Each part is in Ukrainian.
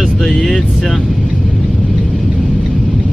здається,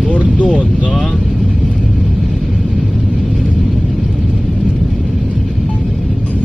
кордон, да?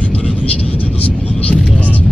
Ви перевищуєте дозволену Так. швидкість.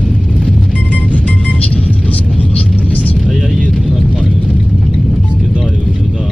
Ви перевищуєте дозволену швидкість. А я їду нормально. Скидаю вже, да.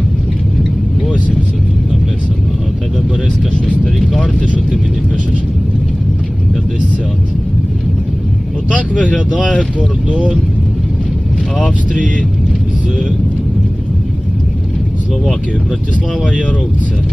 80 тут написано. А тебе Бориска що, старі карти, що ти мені пишеш? 50. Отак виглядає кордон Австрії з Словакією. Братислава Яровця.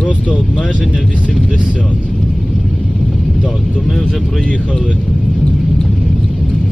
Просто обмеження 80. Так, то ми вже проїхали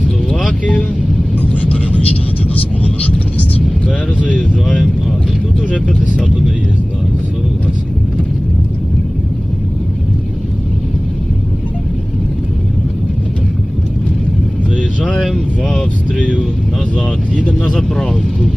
Словакію. Ви перевищуєте дозволену швидкість. Тепер заїжджаємо. А, ну тут уже 50 не є, да, согласен. Заїжджаємо в Австрію назад, їдемо на заправку.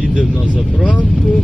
Їдемо на заправку.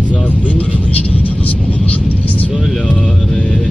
Ви Забудь перевищуєте дозволену швидкість. Соляри.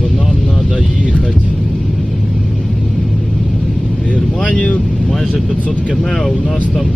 Бо нам треба їхати в Германію майже 500 км, а у нас там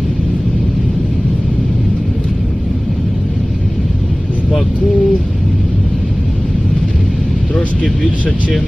в Баку трошки більше, ніж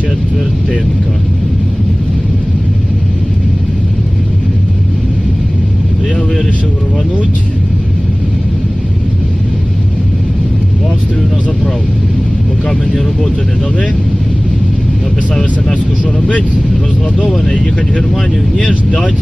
четвертинка. То я вирішив рвануть в Австрію на заправку. Поки мені роботу не дали, написав що робити, розгладований, їхати в Германію, не ждать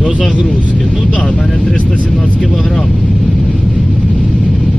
до загрузки. Ну так, да, в мене 317 кг.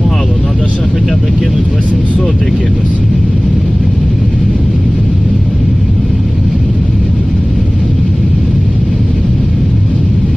Мало, треба ще хоча б кинути 800 якихось.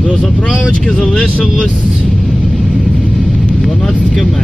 До заправочки залишилось 12 км.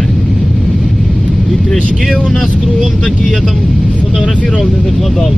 І Вітрячки у нас кругом такі, я там фотографував, не викладав.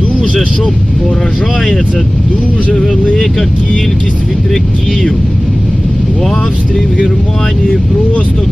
Дуже, що поражає, це дуже велика кількість вітряків. В Австрії, в Германії просто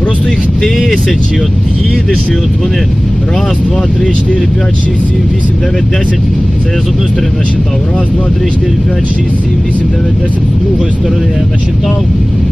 Просто їх тисячі. От їдеш і от вони раз, два, три, чотири, п'ять, шість, сім, вісім, дев'ять, десять. Це я з одної сторони насчитав. Раз, два, три, чотири, п'ять, шість, сім, вісім, дев'ять, десять. З другої сторони я насчитав.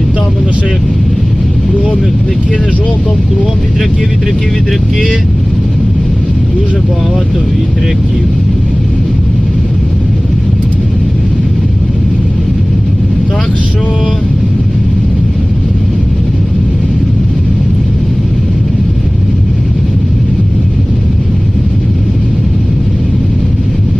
І там воно ще як кругом не кинеш оком, кругом вітряки, вітряки, вітряки. Дуже багато вітряків.